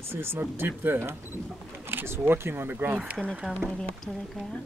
You see, it's not deep there. It's walking on the ground. He's gonna go maybe up to the grass.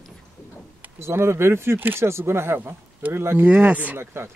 It's one of the very few pictures we're gonna have, huh? Very lucky Yes. to have him like that.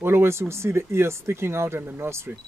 Always you'll see the ears sticking out and the nostril.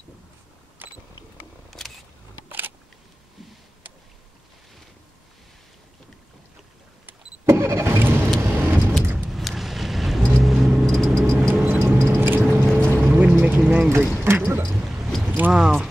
It wouldn't make him angry. Look at that. Wow.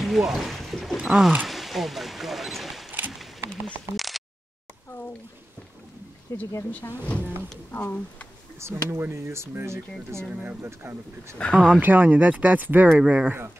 Good shot. Wow. Ah, Oh my god. Oh. Did you get him shot? No. Oh. It's only when you use magic Major that is going to have that kind of picture. oh, I'm telling you, that's that's very rare. Yeah.